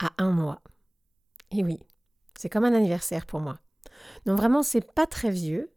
a un mois. Et oui, c'est comme un anniversaire pour moi. Donc vraiment, c'est pas très vieux.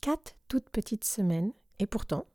Quatre toutes petites semaines. Et pourtant,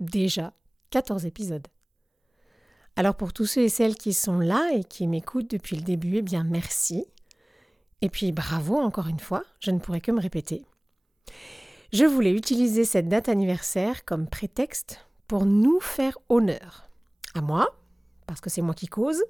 déjà 14 épisodes. Alors pour tous ceux et celles qui sont là et qui m'écoutent depuis le début, eh bien merci. Et puis bravo encore une fois, je ne pourrais que me répéter. Je voulais utiliser cette date anniversaire comme prétexte pour nous faire honneur. À moi, parce que c'est moi qui cause,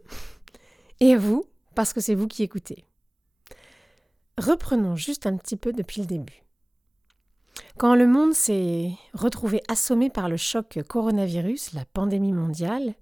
et à vous, parce que c'est vous qui écoutez. Reprenons juste un petit peu depuis le début. Quand le monde s'est retrouvé assommé par le choc coronavirus, la pandémie mondiale,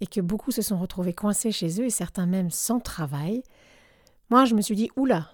et que beaucoup se sont retrouvés coincés chez eux et certains même sans travail, moi je me suis dit oula,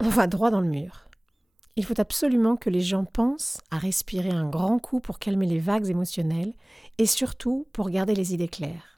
on va droit dans le mur. Il faut absolument que les gens pensent à respirer un grand coup pour calmer les vagues émotionnelles et surtout pour garder les idées claires.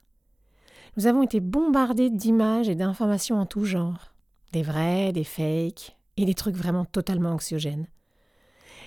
Nous avons été bombardés d'images et d'informations en tout genre, des vrais, des fakes et des trucs vraiment totalement anxiogènes.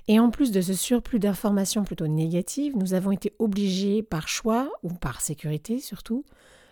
Et en plus de ce surplus d'informations plutôt négatives, nous avons été obligés par choix, ou par sécurité surtout,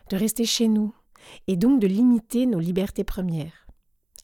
de rester chez nous, et donc de limiter nos libertés premières.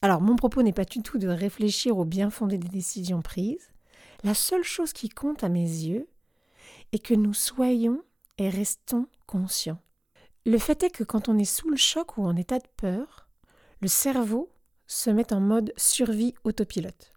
Alors mon propos n'est pas du tout de réfléchir au bien fondé des décisions prises. La seule chose qui compte à mes yeux est que nous soyons et restons conscients. Le fait est que quand on est sous le choc ou en état de peur, le cerveau se met en mode survie autopilote.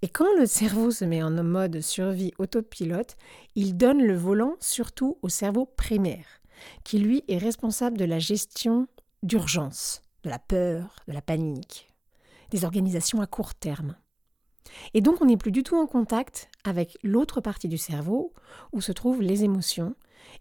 Et quand le cerveau se met en mode survie autopilote, il donne le volant surtout au cerveau primaire, qui lui est responsable de la gestion d'urgence, de la peur, de la panique, des organisations à court terme. Et donc on n'est plus du tout en contact avec l'autre partie du cerveau où se trouvent les émotions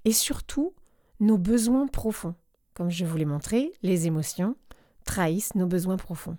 et surtout nos besoins profonds. Comme je vous l'ai montré, les émotions trahissent nos besoins profonds.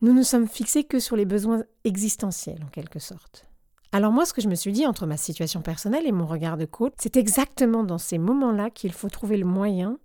Nous ne sommes fixés que sur les besoins existentiels, en quelque sorte. Alors moi, ce que je me suis dit entre ma situation personnelle et mon regard de coach, c'est exactement dans ces moments-là qu'il faut trouver le moyen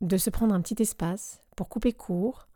de se prendre un petit espace pour couper court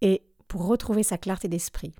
et pour retrouver sa clarté d'esprit.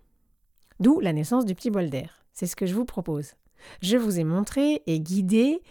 D'où la naissance du petit bol d'air. C'est ce que je vous propose. Je vous ai montré et guidé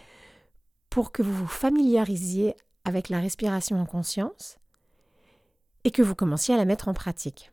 pour que vous vous familiarisiez avec la respiration en conscience et que vous commenciez à la mettre en pratique.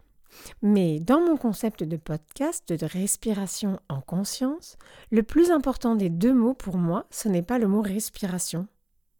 Mais dans mon concept de podcast de respiration en conscience, le plus important des deux mots pour moi, ce n'est pas le mot respiration.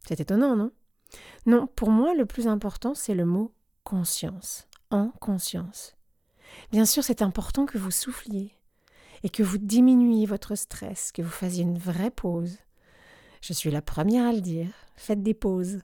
C'est étonnant, non? Non, pour moi, le plus important, c'est le mot conscience, en conscience. Bien sûr, c'est important que vous souffliez et que vous diminuiez votre stress, que vous fassiez une vraie pause. Je suis la première à le dire, faites des pauses.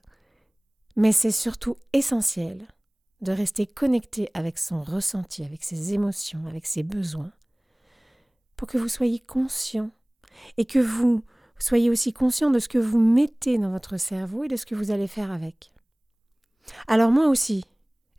Mais c'est surtout essentiel de rester connecté avec son ressenti, avec ses émotions, avec ses besoins, pour que vous soyez conscient et que vous soyez aussi conscient de ce que vous mettez dans votre cerveau et de ce que vous allez faire avec. Alors moi aussi,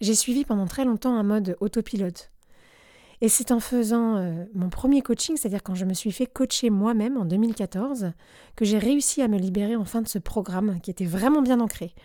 j'ai suivi pendant très longtemps un mode autopilote. Et c'est en faisant euh, mon premier coaching, c'est-à-dire quand je me suis fait coacher moi-même en 2014, que j'ai réussi à me libérer enfin de ce programme qui était vraiment bien ancré.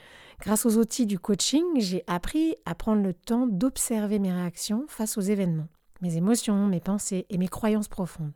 Grâce aux outils du coaching, j'ai appris à prendre le temps d'observer mes réactions face aux événements, mes émotions, mes pensées et mes croyances profondes.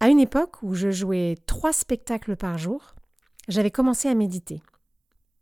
À une époque où je jouais trois spectacles par jour, j'avais commencé à méditer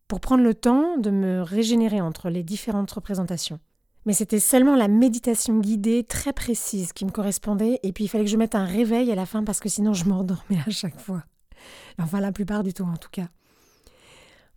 pour prendre le temps de me régénérer entre les différentes représentations. Mais c'était seulement la méditation guidée très précise qui me correspondait et puis il fallait que je mette un réveil à la fin parce que sinon je m'endormais à chaque fois. Enfin la plupart du temps en tout cas.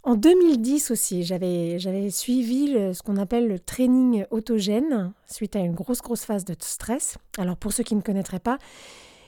En 2010 aussi, j'avais, suivi ce qu'on appelle le training autogène suite à une grosse, grosse phase de stress. Alors pour ceux qui ne connaîtraient pas,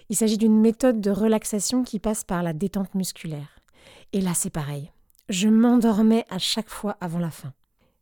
il s'agit d'une méthode de relaxation qui passe par la détente musculaire. Et là, c'est pareil. Je m'endormais à chaque fois avant la fin.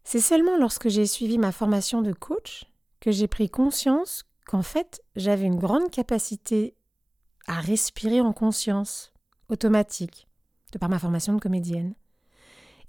C'est seulement lorsque j'ai suivi ma formation de coach que j'ai pris conscience qu'en fait, j'avais une grande capacité à respirer en conscience, automatique, de par ma formation de comédienne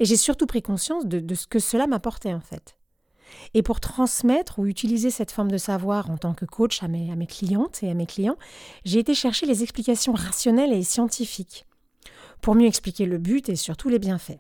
Et j'ai surtout pris conscience de, ce que cela m'apportait en fait. Et pour transmettre ou utiliser cette forme de savoir en tant que coach à mes clientes et à mes clients, j'ai été chercher les explications rationnelles et scientifiques pour mieux expliquer le but et surtout les bienfaits.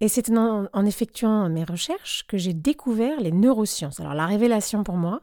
Et c'est en, effectuant mes recherches que j'ai découvert les neurosciences. Alors la révélation pour moi,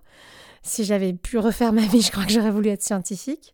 si j'avais pu refaire ma vie, je crois que j'aurais voulu être scientifique.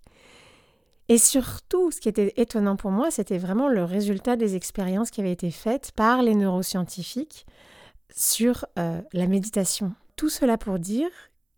Et surtout, ce qui était étonnant pour moi, c'était vraiment le résultat des expériences qui avaient été faites par les neuroscientifiques sur euh, la méditation. Tout cela pour dire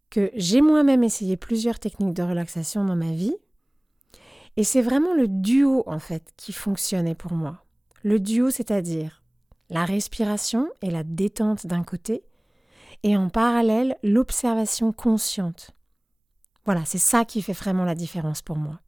que j'ai moi-même essayé plusieurs techniques de relaxation dans ma vie. Et c'est vraiment le duo, en fait, qui fonctionnait pour moi. Le duo, c'est-à-dire la respiration et la détente d'un côté, et en parallèle, l'observation consciente. Voilà, c'est ça qui fait vraiment la différence pour moi.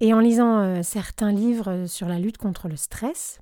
Et en lisant euh, certains livres sur la lutte contre le stress,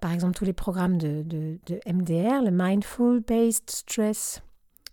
par exemple tous les programmes de, MDR, le Mindful Based Stress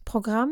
Programme,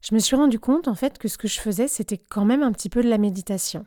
je me suis rendu compte en fait que ce que je faisais, c'était quand même un petit peu de la méditation.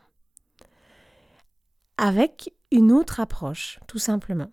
Avec une autre approche, tout simplement.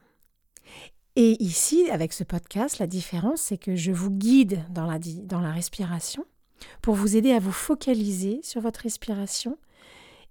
Et ici, avec ce podcast, la différence, c'est que je vous guide dans la, dans la respiration pour vous aider à vous focaliser sur votre respiration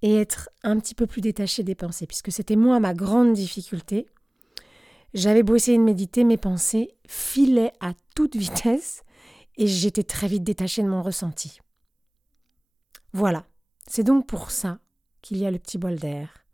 et être un petit peu plus détaché des pensées, puisque c'était moi ma grande difficulté j'avais beau essayer de méditer, mes pensées filaient à toute vitesse et j'étais très vite détachée de mon ressenti. Voilà, c'est donc pour ça qu'il y a le petit bol d'air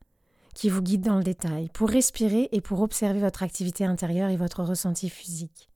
qui vous guide dans le détail, pour respirer et pour observer votre activité intérieure et votre ressenti physique.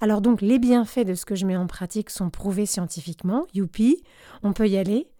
Alors donc les bienfaits de ce que je mets en pratique sont prouvés scientifiquement, youpi, on peut y aller,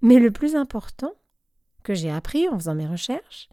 mais le plus important que j'ai appris en faisant mes recherches,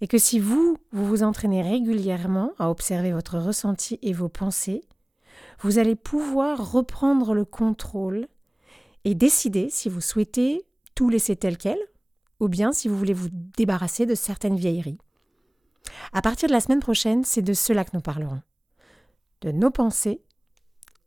et que si vous, vous vous entraînez régulièrement à observer votre ressenti et vos pensées, vous allez pouvoir reprendre le contrôle et décider si vous souhaitez tout laisser tel quel ou bien si vous voulez vous débarrasser de certaines vieilleries. À partir de la semaine prochaine, c'est de cela que nous parlerons. De nos pensées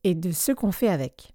et de ce qu'on fait avec.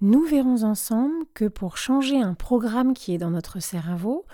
Nous verrons ensemble que pour changer un programme qui est dans notre cerveau,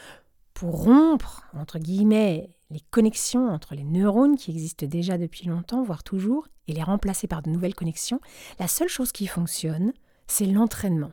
pour rompre, entre guillemets, les connexions entre les neurones qui existent déjà depuis longtemps, voire toujours, et les remplacer par de nouvelles connexions, la seule chose qui fonctionne, c'est l'entraînement.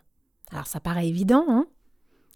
Alors ça paraît évident, hein?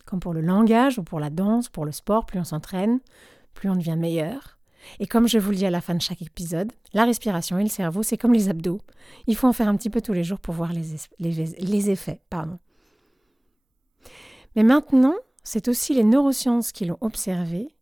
Comme pour le langage ou pour la danse, pour le sport, plus on s'entraîne, plus on devient meilleur. Et comme je vous le dis à la fin de chaque épisode, la respiration et le cerveau, c'est comme les abdos. Il faut en faire un petit peu tous les jours pour voir les, les, effets. Pardon. Mais maintenant, c'est aussi les neurosciences qui l'ont observé.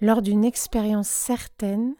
Lors d'une expérience certaine,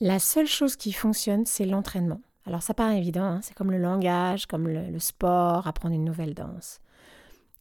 la seule chose qui fonctionne, c'est l'entraînement. Alors ça paraît évident, hein, c'est comme le langage, comme le, sport, apprendre une nouvelle danse.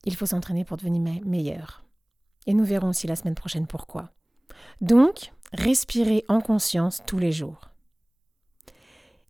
Il faut s'entraîner pour devenir meilleur. Et nous verrons aussi la semaine prochaine pourquoi. Donc, respirez en conscience tous les jours.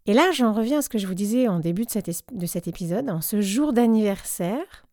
Et là, j'en reviens à ce que je vous disais en début de cet épisode. En ce jour d'anniversaire,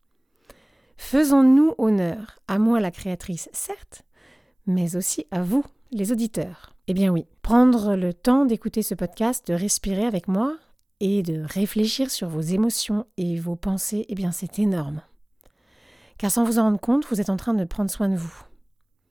Faisons-nous honneur, à moi la créatrice, certes, mais aussi à vous, les auditeurs. Eh bien oui, prendre le temps d'écouter ce podcast, de respirer avec moi et de réfléchir sur vos émotions et vos pensées, eh bien c'est énorme. Car sans vous en rendre compte, vous êtes en train de prendre soin de vous.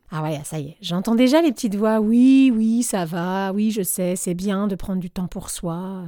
Ah ouais, ça y est, j'entends déjà les petites voix, oui, oui, ça va, oui, je sais, c'est bien de prendre du temps pour soi.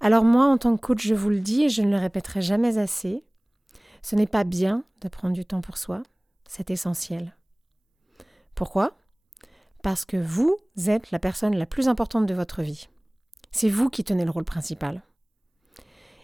Alors moi, en tant que coach, je vous le dis et je ne le répéterai jamais assez, ce n'est pas bien de prendre du temps pour soi, c'est essentiel. Pourquoi? Parce que vous êtes la personne la plus importante de votre vie. C'est vous qui tenez le rôle principal.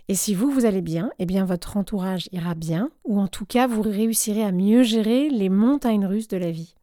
Et si vous, vous allez bien, eh bien votre entourage ira bien, ou en tout cas vous réussirez à mieux gérer les montagnes russes de la vie.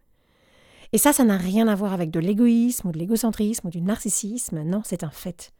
Et ça, ça n'a rien à voir avec de l'égoïsme ou de l'égocentrisme ou du narcissisme, non, c'est un fait.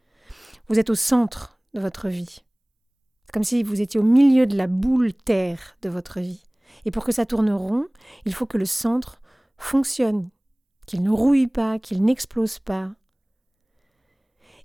Vous êtes au centre de votre vie comme si vous étiez au milieu de la boule terre de votre vie. Et pour que ça tourne rond, il faut que le centre fonctionne, qu'il ne rouille pas, qu'il n'explose pas.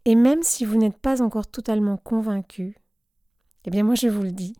Et même si vous n'êtes pas encore totalement convaincu, eh bien moi je vous le dis,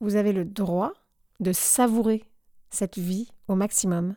vous avez le droit de savourer cette vie au maximum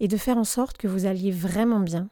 et de faire en sorte que vous alliez vraiment bien.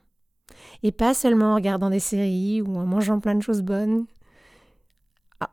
Et pas seulement en regardant des séries ou en mangeant plein de choses bonnes,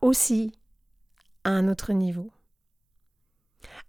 aussi à un autre niveau.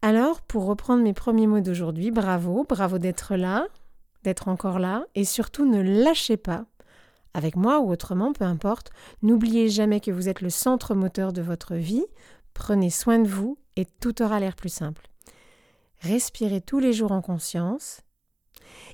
Alors, pour reprendre mes premiers mots d'aujourd'hui, bravo, bravo d'être là, d'être encore là et surtout ne lâchez pas. Avec moi ou autrement, peu importe, n'oubliez jamais que vous êtes le centre moteur de votre vie. Prenez soin de vous et tout aura l'air plus simple. Respirez tous les jours en conscience.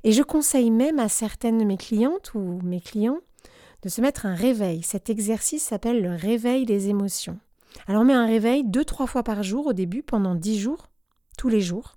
Et je conseille même à certaines de mes clientes ou mes clients de se mettre un réveil. Cet exercice s'appelle le réveil des émotions. Alors on met un réveil deux, trois fois par jour au début pendant dix jours, tous les jours,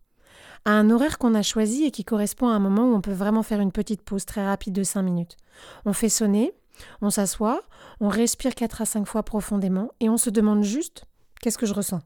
à un horaire qu'on a choisi et qui correspond à un moment où on peut vraiment faire une petite pause très rapide de cinq minutes. On fait sonner, on s'assoit, on respire quatre à cinq fois profondément et on se demande juste qu'est-ce que je ressens?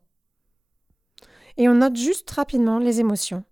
Et on note juste rapidement les émotions,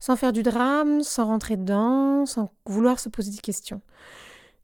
sans faire du drame, sans rentrer dedans, sans vouloir se poser des questions.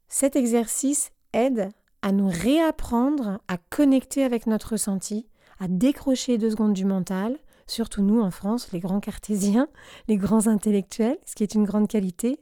Cet exercice aide à nous réapprendre à connecter avec notre ressenti, à décrocher deux secondes du mental, surtout nous en France, les grands cartésiens, les grands intellectuels, ce qui est une grande qualité.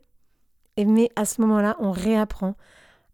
Mais à ce moment-là, on réapprend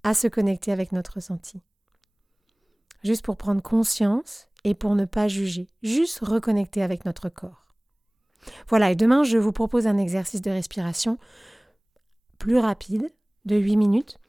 à se connecter avec notre ressenti. Juste pour prendre conscience et pour ne pas juger, juste reconnecter avec notre corps. Voilà, et demain, je vous propose un exercice de respiration plus rapide, de 8 minutes,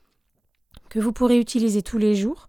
que vous pourrez utiliser tous les jours.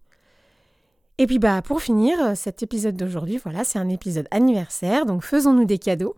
Et puis bah pour finir, euh, cet épisode d'aujourd'hui, voilà, c'est un épisode anniversaire, donc faisons-nous des cadeaux.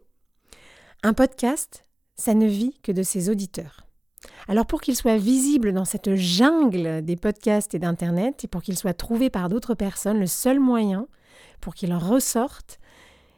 Un podcast, ça ne vit que de ses auditeurs. Alors pour qu'il soit visible dans cette jungle des podcasts et d'Internet, et pour qu'il soit trouvé par d'autres personnes, le seul moyen pour qu'il ressorte,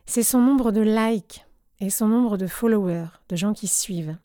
c'est son nombre de likes et son nombre de followers, de gens qui suivent.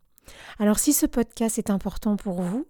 Alors si ce podcast est important pour vous,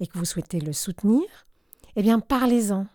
et que vous souhaitez le soutenir, eh bien parlez-en.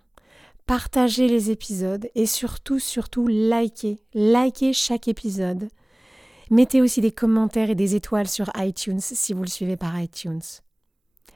Partagez les épisodes et surtout, surtout, likez. Likez chaque épisode. Mettez aussi des commentaires et des étoiles sur iTunes si vous le suivez par iTunes.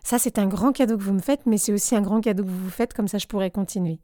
Ça, c'est un grand cadeau que vous me faites, mais c'est aussi un grand cadeau que vous vous faites, comme ça je pourrais continuer.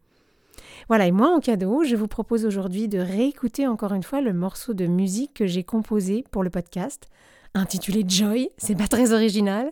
Voilà, et moi en cadeau, je vous propose aujourd'hui de réécouter encore une fois le morceau de musique que j'ai composé pour le podcast, intitulé Joy, c'est pas très original,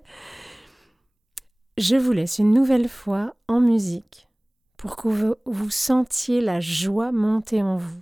je vous laisse une nouvelle fois en musique pour que vous, vous sentiez la joie monter en vous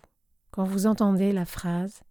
quand vous entendez la phrase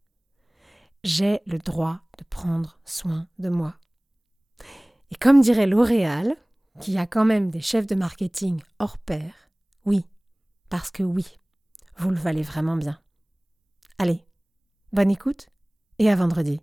J'ai le droit de prendre soin de moi. Et comme dirait L'Oréal, qui a quand même des chefs de marketing hors pair, oui, parce que oui, vous le valez vraiment bien. Allez, bonne écoute et à vendredi.